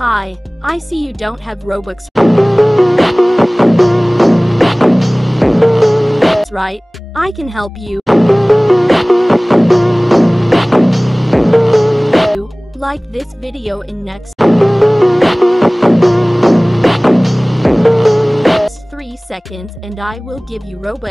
Hi, I see you don't have Robux. That's right, I can help you. Like this video in next 3 seconds and I will give you Robux.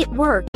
It worked.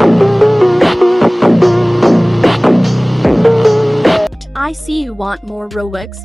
I see you want more Robux,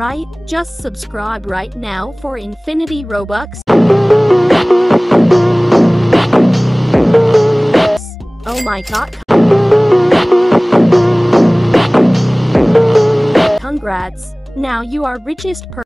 right? Just subscribe right now for Infinity Robux. Oh my god. Congrats. Now you are richest per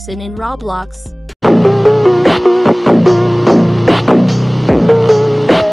person in Roblox.